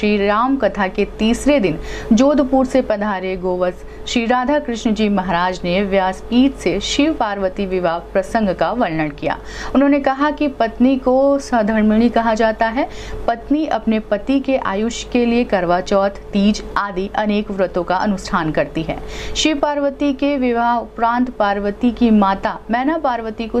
श्री राम कथा के तीसरे दिन जोधपुर से पधारे गोवस श्री राधा कृष्ण जी महाराज ने व्यासपीठ से शिव पार्वती विवाह प्रसंग का वर्णन किया। उन्होंने कहा कि पत्नी को सधर्मिणी कहा जाता है। पत्नी अपने पति के आयुष के लिए करवा चौथ, तीज आदि अनेक व्रतों का अनुष्ठान करती है। शिव पार्वती के विवाह उपरांत पार्वती की माता मैना पार्वती को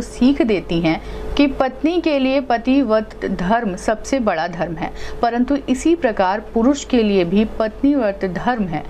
सीख देती हैं। कि पत्नी के लिए पतिव्रत धर्म सबसे बड़ा धर्म है, परंतु इसी प्रकार पुरुष के लिए भी पत्नीव्रत धर्म है।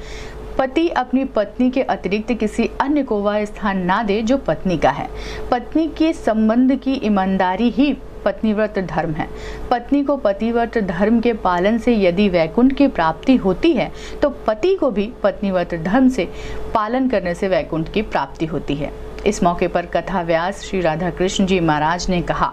पति अपनी पत्नी के अतिरिक्त किसी अन्य को वह स्थान ना दे जो पत्नी का है। पत्नी के संबंध की ईमानदारी ही पत्नीव्रत धर्म है। पत्नी को पतिव्रत धर्म के पालन से यदि वैकुंठ की प्राप्ति होती है तो पति को भी पत्नीव्रत धर्म से पालन करने से वैकुंठ की प्राप्ति होती है। इस मौके पर कथा व्यास श्री राधा कृष्ण जी महाराज ने कहा।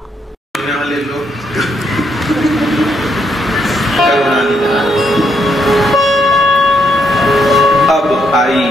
अब आई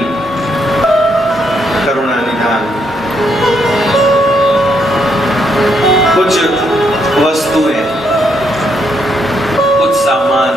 करुणा निधान। कुछ वस्तुएँ, कुछ सामान।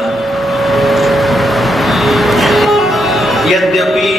यद्यपि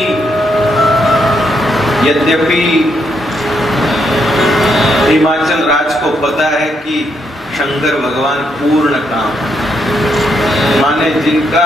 यद्यपि हिमाचल राज को पता है कि शंकर भगवान पूर्ण काम माने जिनका,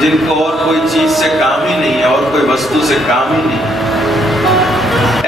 जिनको और कोई चीज़ से काम ही नहीं है, और कोई वस्तु से काम ही नहीं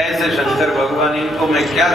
ऐसे शंकर भगवान, इनको मैं क्या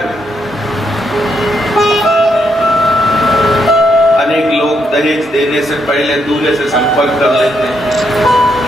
अनेक लोग दहेज देने से पहले दूल्हे से संपर्क कर लेते हैं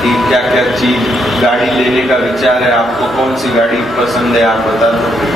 कि क्या क्या चीज़, गाड़ी लेने का विचार है, आपको कौन सी गाड़ी पसंद है, आप बता दो।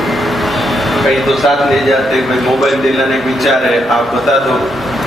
कहीं तो साथ ले जाते भाई मोबाइल दिलाने का विचार है, आप बता दो,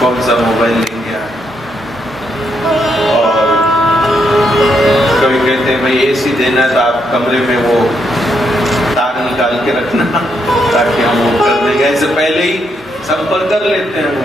कौन सा मोबाइल लेंगे आप? और कभी कहते हैं, भाई एसी देना तो आप कमरे में वो तार निकाल के रखना, ताकि हम वो कर देंगे ऐसे पहले ही संपर्क कर लेते हैं वो।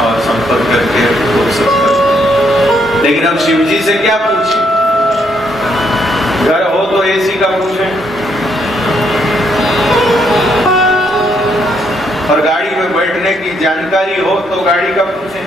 और संपर्क करके वो लेकिन अब शिव जी से क्या पूछे? जानकारी हो तो गाड़ी का पूछे।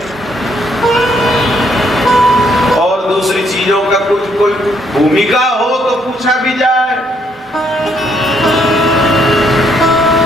और दूसरी चीज़ों का कुछ कोई भूमिका हो तो पूछा भी जाए।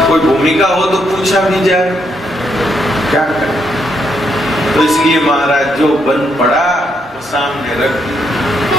कोई भूमिका हो तो पूछा भी जाए। क्या करें? तो इसलिए महाराज, जो बन पड़ा, वो सामने रख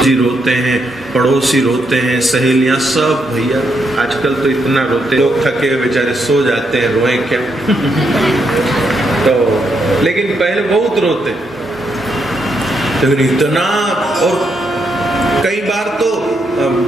जी रोते हैं, पड़ोसी रोते हैं, सहेलियाँ सब भैया, आजकल तो इतना रोते लोग थके हुए बेचारे सो जाते हैं, रोए क्या? तो लेकिन पहले बहुत रोते। लेकिन इतना, और कई बार तो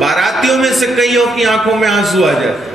बारातियों में से कईयों की आँखों में आँसू आ जाते।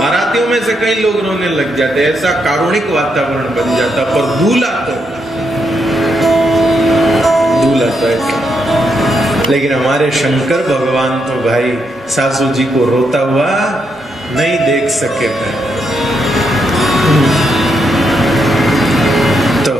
बारातियों में से कई लोग रोने लग जाते, ऐसा कारुणिक वातावरण बन जाता, पर दूल्हा तो दूल्हा तो ऐसा। लेकिन हमारे शंकर भगवान तो भाई सासू जी को रोता हुआ नहीं देख सके थे। तो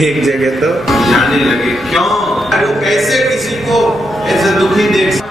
एक जगह तो जाने लगे, क्यों? अरे वो कैसे किसी को ऐसे दुखी देख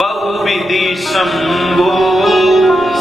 बहु विधि शंभो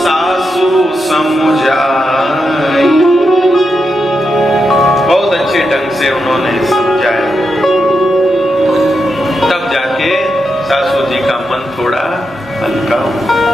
सासू समझाई। बहुत अच्छे ढंग से उन्होंने का मन थोड़ा हल्का हुआ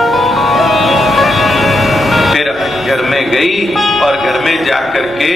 फिर घर में गई और घर में जाकर के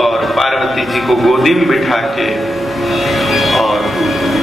और पार्वती जी को गोदी में बिठा के और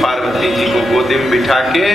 पार्वती जी को गोदी में बिठा के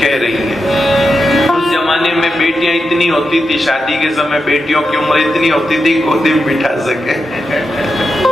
कह रही है, उस जमाने में बेटियाँ इतनी होती थी, शादी के समय बेटियों की उम्र इतनी होती थी गोदी में बिठा सके।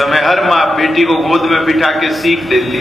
समय हर माँ बेटी को गोद में बिठा के सीख देती थी।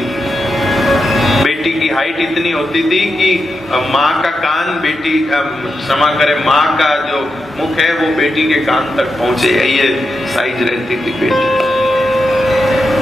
बेटी की हाइट इतनी होती थी कि माँ का कान बेटी क्षमा करे, माँ का जो मुख है, वो बेटी के कान तक पहुँचे। ये साइज़ रहती थी बेटी।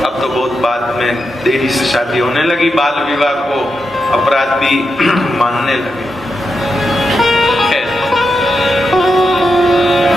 अब तो बहुत बाद में देरी से शादी होने लगी। बाल विवाह को अपराध भी मानने लगे।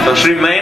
तो श्री रानी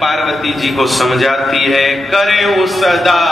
पार्वती जी को समझाती है, करे वो सदा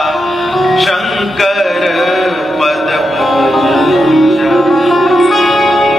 शंकर पद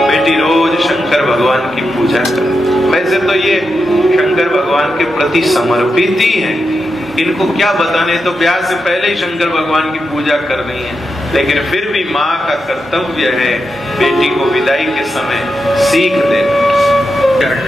बेटी, रोज शंकर भगवान की पूजा करें। वैसे तो ये शंकर भगवान के प्रति समर्पित ही है। इनको क्या बताने तो ब्याह से पहले ही शंकर भगवान की पूजा कर रही है। लेकिन फिर भी माँ का कर्तव्य है बेटी को विदाई के समय सीख दे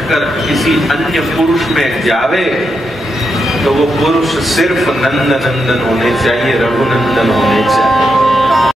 हटकर किसी अन्य पुरुष में जावे तो वो पुरुष सिर्फ़ नंदनंदन होने चाहिए, रघुनंदन होने चाहिए।